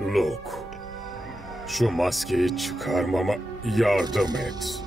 Luke, şu maskeyi çıkarmama yardım et.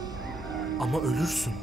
Ama ölürsün.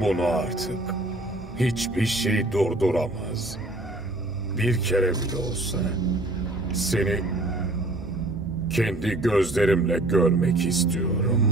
Bunu artık hiçbir şey durduramaz. Bir kere bile olsa seni kendi gözlerimle görmek istiyorum.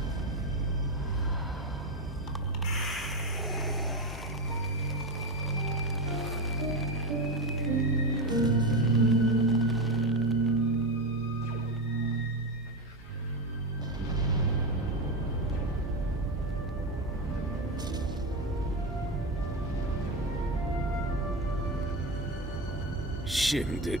Şimdi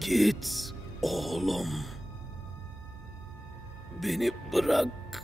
git oğlum. Beni bırak.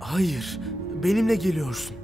Hayır, benimle geliyorsun.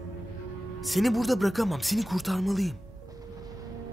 Seni burada bırakamam, seni kurtarmalıyım.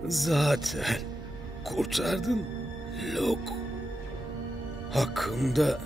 Zaten kurtardın Luke. Hakkında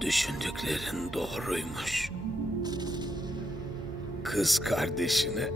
düşündüklerin doğruymuş. Kız kardeşine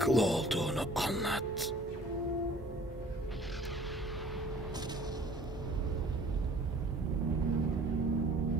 haklı olduğunu anlat.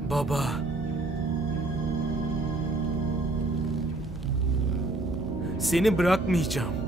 Baba. Seni bırakmayacağım.